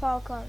Falcon.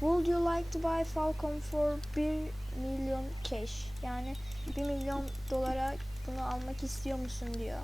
Would you like to buy Falcon for 1 milyon cash? Yani 1 milyon dolara bunu almak istiyor musun diyor.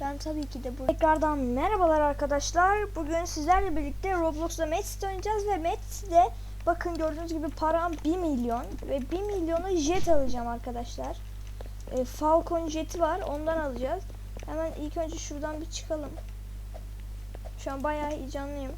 Ben tabii ki de bu. Tekrardan merhabalar arkadaşlar. Bugün sizlerle birlikte Roblox'ta Mets oynayacağız ve Mets'de bakın gördüğünüz gibi param 1 milyon ve 1 milyona jet alacağım arkadaşlar. E, Falcon jeti var ondan alacağız. Hemen ilk önce şuradan bir çıkalım. Şu an bayağı heyecanlıyım.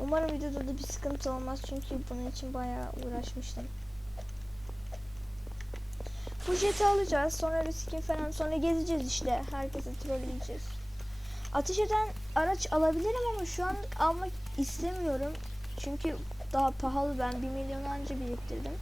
Umarım videoda da bir sıkıntı olmaz çünkü bunun için bayağı uğraşmıştım. Bu jeti alacağız. Sonra riskin falan sonra gezeceğiz işte. Herkese trolleyeceğiz. Ateş eden araç alabilirim ama şu an almak istemiyorum. Çünkü daha pahalı ben 1 milyon anca biriktirdim.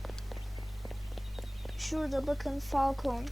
Şurada bakın Falcon.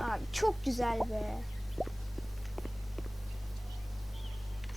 Abi çok güzel be.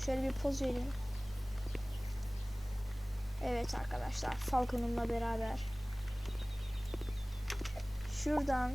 Şöyle bir poz verin. Evet arkadaşlar Falcon'umla beraber. Şuradan.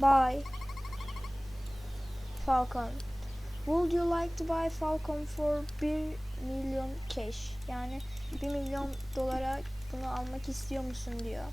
Buy. Falcon. Would you like to buy Falcon for 1 milyon cash? Yani 1 milyon dolara bunu almak istiyor musun diyor.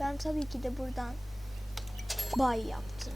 Ben tabii ki de buradan buy yaptım.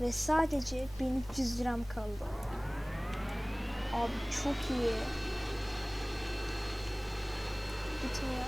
Ve sadece 1300 liram kaldı. Abi çok iyi. Gitmiyor.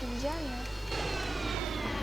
Gidecek mi?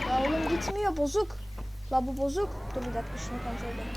Ya oğlum gitmiyor bozuk. La bu bozuk. Dur bir dakika şunu kontrol edelim.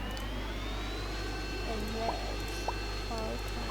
Evet. Harika.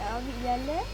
Ya abi ilerle.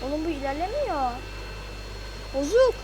Oğlum bu ilerlemiyor. Bozuk.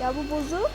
Ya bu bozuk.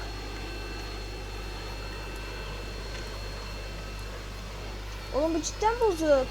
Oğlum bu cidden bozuk.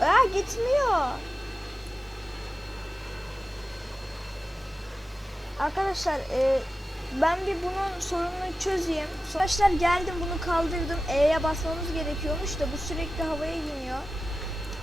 Aa gitmiyor. Arkadaşlar e, ben bir bunun sorununu çözeyim. Arkadaşlar geldim bunu kaldırdım. E'ye basmamız gerekiyormuş da bu sürekli havaya iniyor.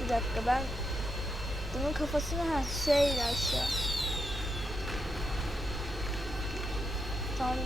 Bir dakika ben bunun kafasını ha ile aşağı. Tamam.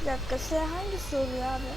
Bir dakika S hangisi oluyor abi?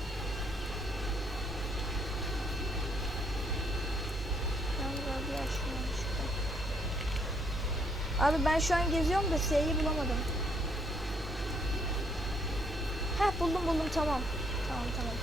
Yalnız abi yaşlanmıştım. Abi ben şu an geziyorum da S'yi bulamadım. Heh buldum buldum tamam. Tamam tamam.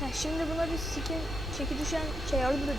Heh, şimdi buna bir skin çeki düşen şey da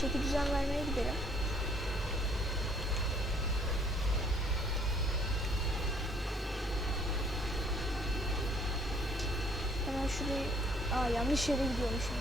çeki düzen vermeye gidelim. Hemen şurayı... Aa yanlış yere gidiyormuşum.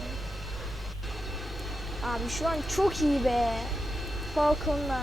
Abi şu an çok iyi be. Falcon'la.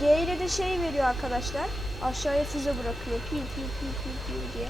G ile de şey veriyor arkadaşlar. Aşağıya füze bırakıyor. Pil pil pil pil pil diye.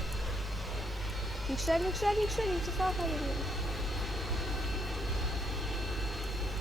Yüksel yüksel yüksel irtifa kaybediyoruz.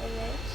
Evet.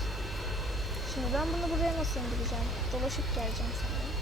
Şimdi ben bunu buraya nasıl indireceğim? Dolaşıp geleceğim sanırım.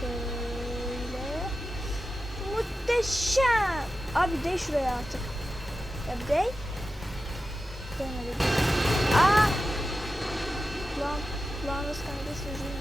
Şöyle. Muhteşem. Abi dey şuraya artık. Ya bir dey. Değmedi. Aa! Kulağım, kulağınız kanadı sözünü.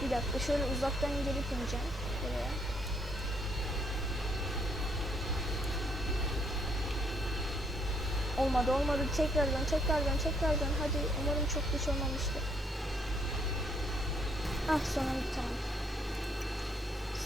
Bir dakika şöyle uzaktan gelip ineceğim. Buraya. Olmadı olmadı. Tekrardan tekrardan tekrardan. Hadi umarım çok geç olmamıştır. Ah sonunda tamam.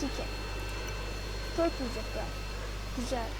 Sike. Purple Zebra. Güzel.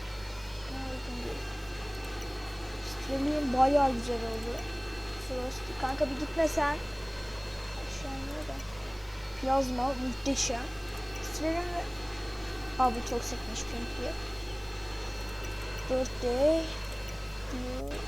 Ne uygun değil. Bayağı güzel oldu. Kanka bir gitme Aşağı nerede? Plazma muhteşem. Strelium ve... Aa bu çok sıkmış Pinky. Birthday. Blue.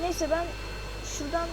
Neyse ben şuradan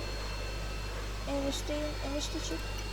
en üstteyim. En üstte çık.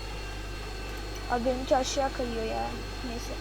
Abi benimki aşağı kayıyor ya. Neyse.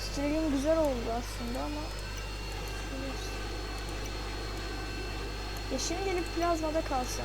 Sterling güzel oldu aslında ama. Ya şimdilik plazmada kalsın.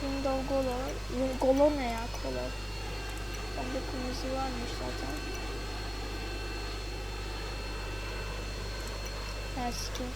Window Golo. Golo ne ya? Color. Bende kırmızı varmış zaten. Her skin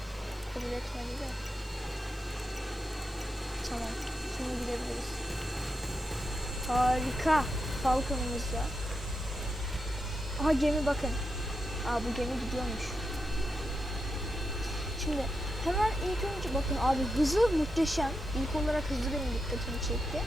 kabul etmedi de. Tamam. Şimdi gidebiliriz. Harika. Falcon'umuzda. Aha gemi bakın. Aa bu gemi gidiyormuş. Şimdi hemen ilk önce bakın abi hızı muhteşem. İlk olarak hızı benim dikkatimi çekti.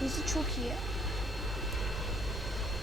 Hızı çok iyi.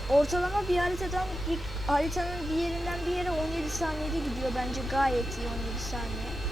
Ortalama bir haritadan bir haritanın bir yerinden bir yere 17 saniyede gidiyor bence gayet iyi 17 saniye.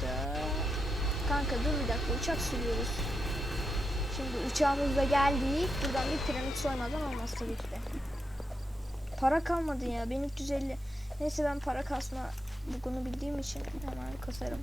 Şurada kanka dur bir dakika uçak sürüyoruz. Şimdi uçağımızla geldik. Buradan bir piramit soymadan olmaz tabii ki de. Para kalmadı ya. 1350. Neyse ben para kasma bunu bildiğim için hemen kasarım.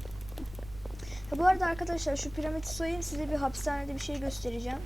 Ya bu arada arkadaşlar şu piramidi soyayım size bir hapishanede bir şey göstereceğim.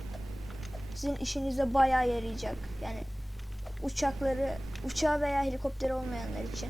Sizin işinize bayağı yarayacak. Yani uçakları, uçağı veya helikopteri olmayanlar için.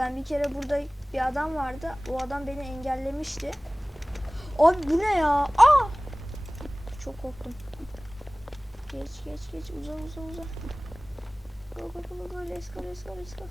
Ben bir kere burada bir adam vardı. O adam beni engellemişti. Abi bu ne ya? Aa! Çok korktum. Geç geç geç uza uza uza. Go go go go let's go let's go let's go.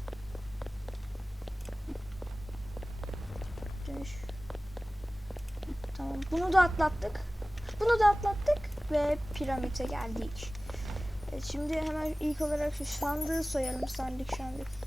Dönüş. Tamam bunu da atlattık. Bunu da atlattık ve piramite geldik. Evet, şimdi hemen ilk olarak şu sandığı soyalım. Sandık sandık.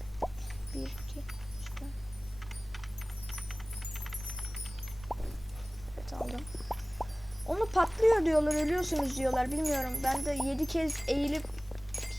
Aldım. Onu patlıyor diyorlar, ölüyorsunuz diyorlar. Bilmiyorum. Ben de 7 kez eğilip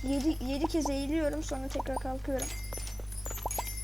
7 7 kez eğiliyorum sonra tekrar kalkıyorum.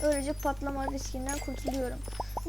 Öylece patlama riskinden kurtuluyorum.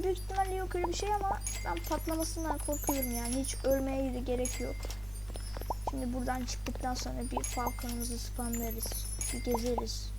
Büyük ihtimalle yok öyle bir şey ama ben patlamasından korkuyorum yani. Hiç ölmeye de gerek yok. Şimdi buradan çıktıktan sonra bir falconumuzu spamlarız. Bir gezeriz.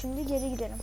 Şimdi geri gidelim.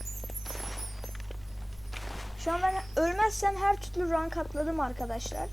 Şu an ben ölmezsem her türlü rank atladım arkadaşlar.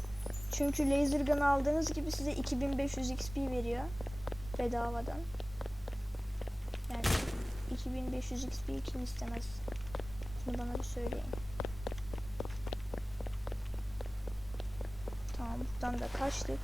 Çünkü laser gun aldığınız gibi size 2500 XP veriyor. Bedavadan. Yani 2500 XP kim istemez? Bunu bana bir söyleyin. Tamam buradan da kaçtık.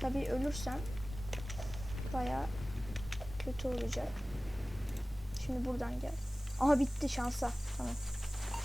Tabii ölürsem baya kötü olacak. Şimdi buradan gel. Aha bitti şansa. Tamam.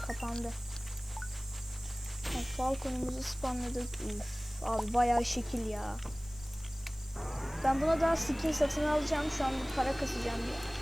Kapandı. Bak, Falcon'umuzu spamladık. Üf, abi bayağı şekil ya. Ben buna daha skin satın alacağım. Şu an para kasacağım bir.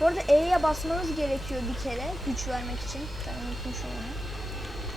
Bu arada E'ye basmanız gerekiyor bir kere güç vermek için. Ben unutmuşum onu.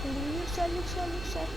Şimdi yüksel yüksel yüksel.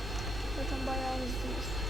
Zaten bayağı hızlıyız.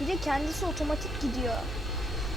Bir de kendisi otomatik gidiyor.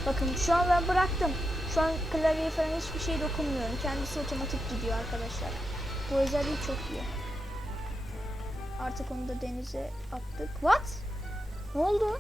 Bakın şu an ben bıraktım. Şu an klavyeye falan hiçbir şey dokunmuyorum. Kendisi otomatik gidiyor arkadaşlar. Bu özelliği çok iyi. Artık onu da denize attık. What? Ne oldu?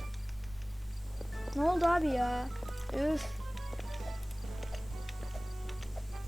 Ne oldu abi ya? Üf.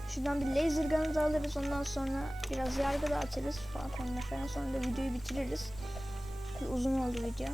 Şuradan bir laser gun da alırız. Ondan sonra biraz yargı da. Falcon'la falan. Sonra da videoyu bitiririz. Uzun oldu video.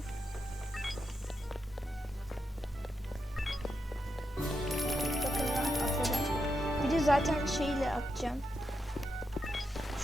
De zaten şeyle atacağım.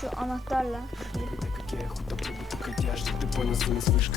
Şu anahtarla.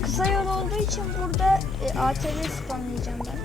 Kısa yol olduğu için burada e, ATV spamlayacağım ben.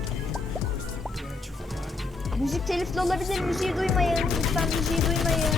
Müzik telifli olabilir. Müziği duymayın. Lütfen müziği duymayın.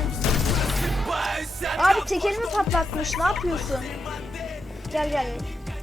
Abi tekerimi patlatmış. Ne yapıyorsun? Gel gel.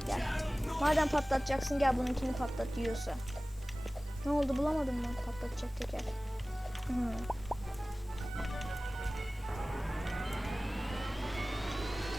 Gel. Madem patlatacaksın gel bununkini patlat yiyorsa. Ne oldu bulamadım mı patlatacak teker. Hmm.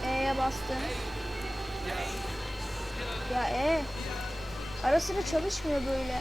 E'ye bastım. Ya E. Ara sıra çalışmıyor böyle.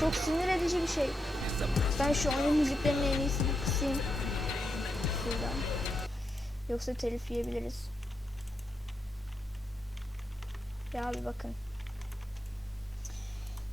Çok sinir edici bir şey. Ben şu oyun müziklerini en iyisi kısayım. Şuradan. Yoksa telif yiyebiliriz. Ya bir bakın.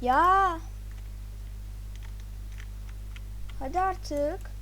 Ya. Hadi artık.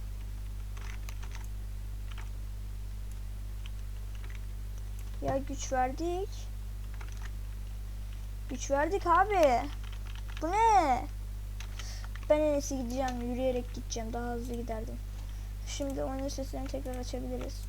Ya güç verdik. Güç verdik abi. Bu ne? Ben en gideceğim. Yürüyerek gideceğim. Daha hızlı giderdim. Şimdi oyunun sesini tekrar açabiliriz.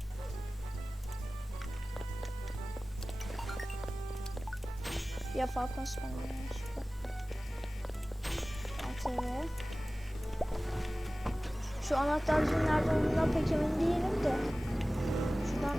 Ya Falcon bu. ATV. Şu anahtarcının nerede olduğundan pek emin değilim de. Şuradan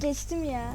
Geçtim ya.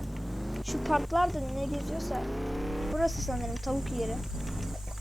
Şu parklarda ne geziyorsa. Burası sanırım tavuk yeri.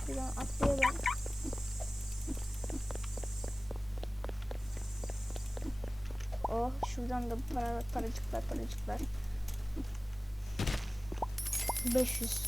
Buradan atlayalım. Oh şuradan da para, paracıklar paracıklar. 500.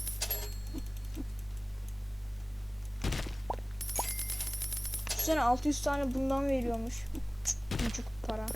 Şu sene 600 tane bundan veriyormuş. Cık, para.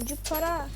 Vücut para.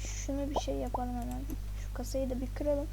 Şunu bir şey yapalım hemen. Şu kasayı da bir kıralım.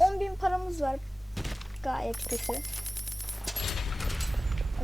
10.000 paramız var. Gayet kötü.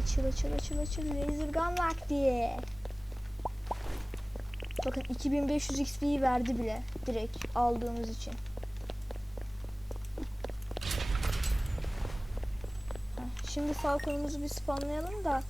Açıl açıl açıl açıl. Laser gun vakti. Bakın 2500 XP'yi verdi bile. Direkt aldığımız için. Şimdi Falcon'umuzu bir spawnlayalım da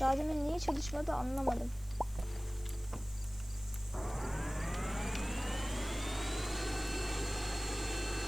daha demin niye çalışmadı anlamadım.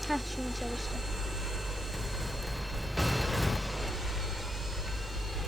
Heh şimdi çalıştı.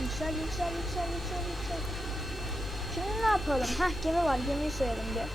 Yüksel yüksel yüksel yüksel yüksel. Şimdi ne yapalım? Heh gemi var gemiyi soyalım bir.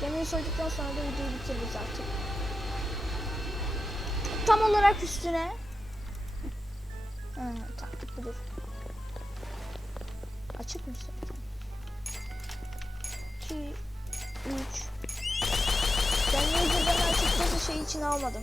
Gemiyi soyduktan sonra da videoyu bitiririz artık. Tam olarak üstüne. Ha, taktik budur. Açık mı zaten? 2 3 Ben Laser'dan açıkçası şey için almadım.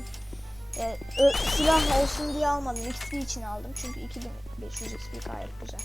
Ee, ö- silah olsun diye almadım. XP için aldım. Çünkü 2500 XP gayet güzel.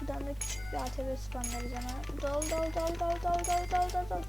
Buradan da küçük bir ATV spamlarız hemen. Dal dal dal dal dal dal dal dal dal.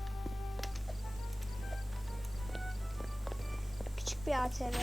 Küçük bir ATV.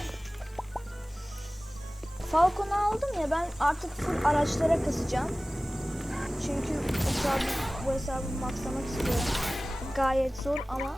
Falcon'u aldım ya ben artık full araçlara kasacağım. Çünkü hesabı, bu hesabı maxlamak istiyorum. Gayet zor ama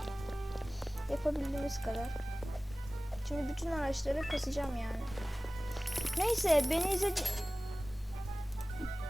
yapabildiğimiz kadar. Şimdi bütün araçları kasacağım yani. Neyse beni izledi...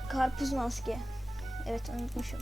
Karpuz maske. Evet unutmuşum.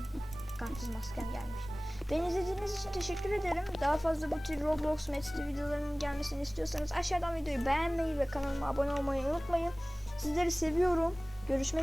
Karpuz maskem gelmiş. Beni izlediğiniz için teşekkür ederim. Daha fazla bu tür Roblox Match'li videoların gelmesini istiyorsanız aşağıdan videoyu beğenmeyi ve kanalıma abone olmayı unutmayın. Sizleri seviyorum. Görüşmek